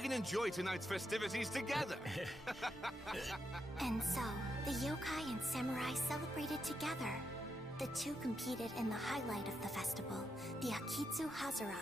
We can enjoy tonight's festivities together. And so, the yokai and samurai celebrated together. The two competed in the highlight of the festival, the Akitsu Hazara.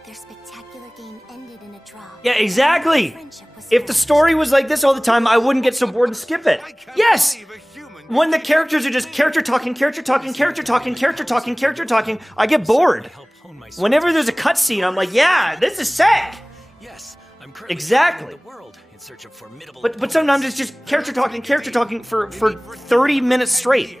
Their spectacular game ended in a draw. Yeah, exactly. Friendship If the story was like this all the time, I wouldn't get so bored and skip it. Yes. believe a human When the characters are just character talking, character talking, character talking, character talking, character talking, I get bored. Help hone my Whenever there's a cutscene, I'm like, yeah, this is sad. Yes, I'm currently Exactly. the world in search of formidable But but sometimes it's just character talking, character talking for for 30 minutes straight.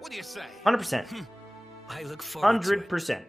What do you say? 100%. Hmm. I look forward 100%.